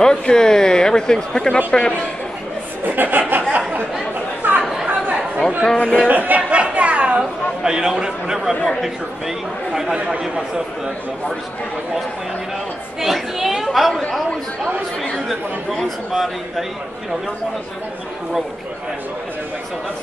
Okay, everything's picking up at ALL-CON there. Hey, you know, whenever whenever I draw a picture of me, I, I, I give myself the, the artist weight loss plan, you know. Thank you. I always, I always, I always figure that when I'm drawing somebody, they, you know, they're one of, they want to look heroic and, and everything. So that's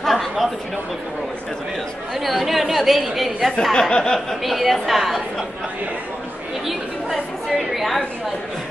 not, not that you don't look heroic as it is. Oh no, no, no, baby, baby, that's hot. baby, that's hot.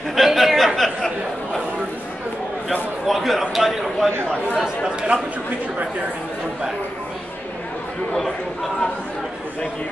Would be like, right here. Yeah, well, good. I'm glad you, I'm glad you like it. That's, that's, and I'll put your picture back there in, the back. You're welcome. Thank you.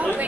Oh, wait. I have not met Jade in person, but I.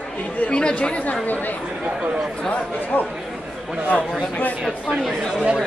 But you know, Jade is not a real name. It's Hope. when you Oh, well. But what's funny is there's another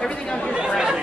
Everything on here is brown.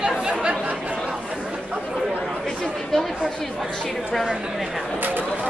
it's just the only question is what shade of brown are you gonna have?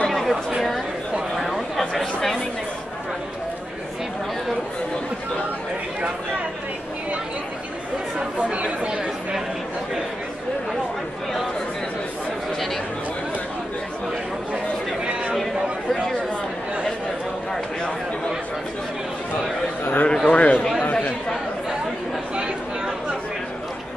We're gonna go tan brown. Standing. See brown.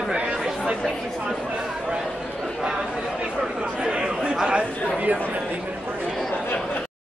I, I, you